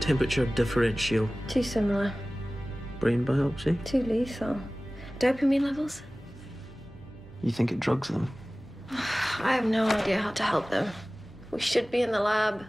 Temperature differential. Too similar. Brain biopsy. Too lethal. Dopamine levels? You think it drugs them? I have no idea how to help them. We should be in the lab.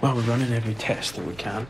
Well, we're running every test that we can.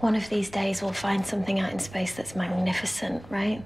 One of these days we'll find something out in space that's magnificent, right?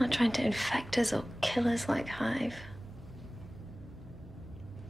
Not trying to infect us or kill us like Hive.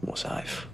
What's Hive?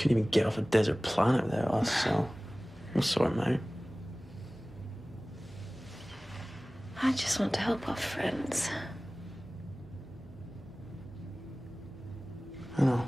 Couldn't even get off a desert planet without us, so we'll sort out. I just want to help our friends. I know.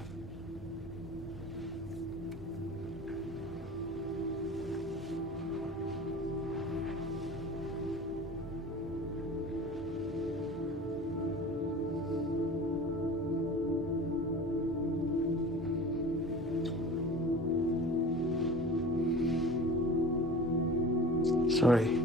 Sorry.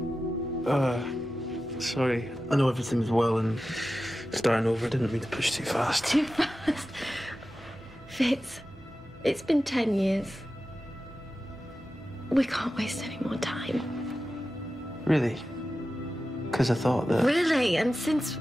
Uh, sorry. I know everything's well and starting over. I didn't mean to push too fast. Too fast. Fitz, it's been 10 years. We can't waste any more time. Really? Because I thought that. Really? And since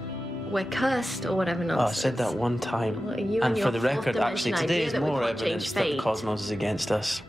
we're cursed or whatever Oh, I said that one time. Well, you and and for the record, actually, today is more evidence that the cosmos is against us.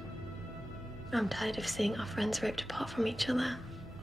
I'm tired of seeing our friends ripped apart from each other.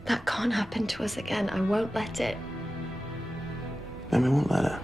That can't happen to us again. I won't let it. Then we won't let it.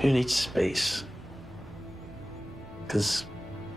Who needs space? Because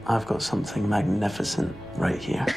I've got something magnificent right here.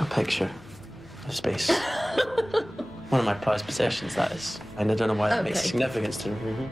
A picture of space. One of my prized possessions, that is. And I don't know why that makes significance to me.